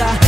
I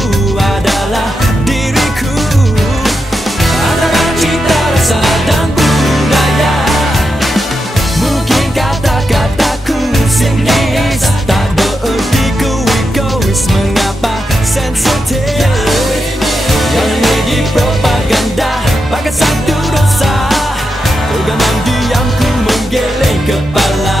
dengan diam ku menggeleng kepala.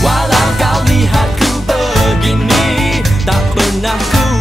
Walau kau lihat ku begini Tak pernah ku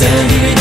Salut